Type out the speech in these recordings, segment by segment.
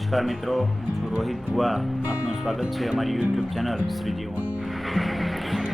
નમસ્કાર મિત્રો, હું રોહિત ભુવા. આપનું સ્વાગત છે અમારી યુટ્યુબ ચેનલ શ્રીજીવન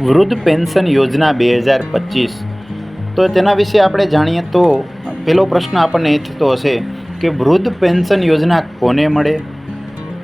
વૃદ્ધ પેન્શન યોજના બે હજાર પચીસ. તો તેના વિશે આપણે જાણીએ તો પહેલો પ્રશ્ન આપણને એ થતો હશે કે વૃદ્ધ પેન્શન યોજના કોને મળે,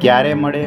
ક્યારે મળે?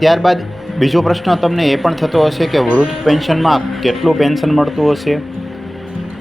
ત્યારબાદ બીજો પ્રશ્ન તમને એ પણ થતો હશે કે વૃદ્ધ પેન્શનમાં કેટલું પેન્શન મળતું હશે?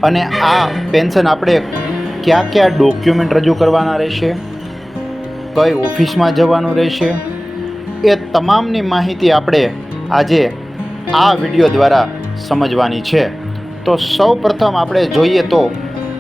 અને આ પેન્શન આપણે કયા કયા ડોક્યુમેન્ટ રજૂ કરવાના રહેશે? કઈ ઓફિસમાં જવાનું રહેશે? એ તમામની માહિતી આપણે આજે આ વીડિયો દ્વારા સમજવાની છે. તો સૌ પ્રથમ આપણે જોઈએ તો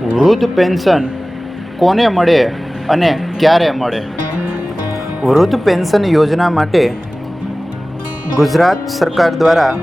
વૃદ્ધ પેન્શન કોને મળે અને ક્યારે મળે? વૃદ્ધ પેન્શન યોજના માટે ગુજરાત સરકાર દ્વારા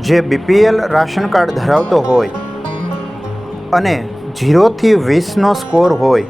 જે બીપીએલ રાશન કાર્ડ ધરાવતો હોય અને ઝીરોથી વીસનો સ્કોર હોય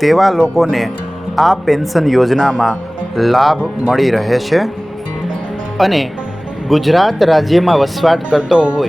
તેવા લોકોને આ પેન્શન યોજનામાં લાભ મળી રહે છે? અને ગુજરાત રાજ્યમાં વસવાટ કરતો હોય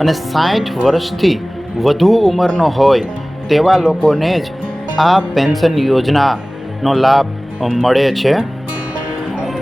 અને સાઠ વર્ષથી વધુ ઉંમરનો હોય તેવા લોકોને જ આ પેન્શન યોજનાનો લાભ મળે છે.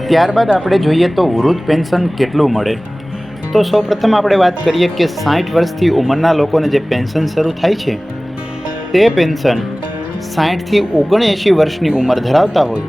ત્યારબાદ આપણે જોઈએ તો વૃદ્ધ પેન્શન કેટલું મળે? તો સૌપ્રથમ આપણે વાત કરીએ કે સાઠ વર્ષથી ઉંમરના લોકોને જે પેન્શન શરૂ થાય છે, તે પેન્શન સાઠથી ઓગણએંશી વર્ષની ઉંમર ધરાવતા હોય,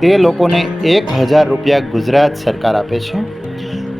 તે લોકોને એક હજાર રૂપિયા ગુજરાત સરકાર આપે છે.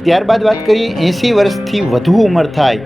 ત્યારબાદ વાત કરીએ એંસી વર્ષથી વધુ ઉંમર થાય,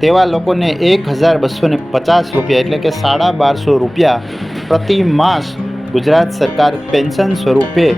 તેવા લોકોને એક હજાર બસો પચાસ રૂપિયા એટલે કે સાડા બારસો રૂપિયા પ્રતિ માસ ગુજરાત સરકાર પેન્શન સ્વરૂપે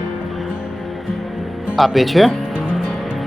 આપે છે.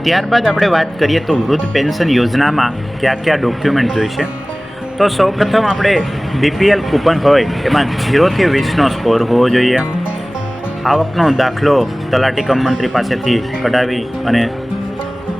ત્યારબાદ આપણે વાત કરીએ તો વૃદ્ધ પેન્શન યોજનામાં કયા કયા ડોક્યુમેન્ટ જોઈશે? તો સૌપ્રથમ આપણે બીપીએલ કૂપન હોય, એમાં ઝીરોથી વીસનો સ્કોર હોવો જોઈએ. આવકનો દાખલો તલાટી કમ મંત્રી પાસેથી કઢાવી અને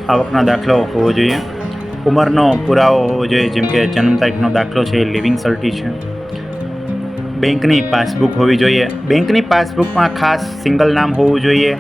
આવકનો દાખલો હોવો જોઈએ. ઉંમરનો પુરાવો હોવો જોઈએ, જેમ કે જન્મ તારીખનો દાખલો છે, લિવિંગ સર્ટી છે. બેંકની પાસબુક હોવી જોઈએ. બેંકની પાસબુકમાં ખાસ સિંગલ નામ હોવું જોઈએ,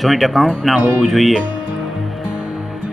જોઈન્ટ એકાઉન્ટ ના હોવું જોઈએ,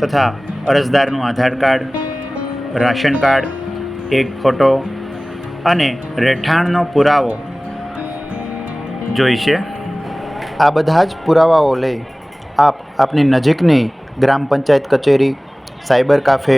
તથા અરજદારનું આધાર કાર્ડ, રાશન કાર્ડ એક ફોટો અને રહેઠાણનો પુરાવો જોઈશે. આ બધા જ પુરાવાઓ લઈ આપ આપની નજીકની ગ્રામ પંચાયત કચેરી, સાયબર કાફે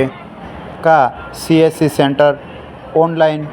કા સીએસસી સેન્ટર, ઓનલાઈન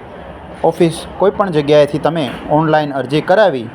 ઓફિસ કોઈપણ જગ્યાએથી તમે ઓનલાઈન અરજી કરાવી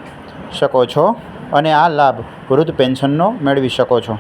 શકો છો અને આ લાભ વૃદ્ધ પેન્શનનો મેળવી શકો છો.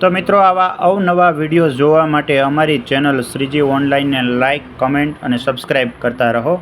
તો મિત્રો, આવા અવનવા વીડિયો જોવા માટે અમારી ચેનલ શ્રીજી ઓનલાઈનને લાઇક કમેન્ટ અને સબસ્ક્રાઈબ કરતા રહો.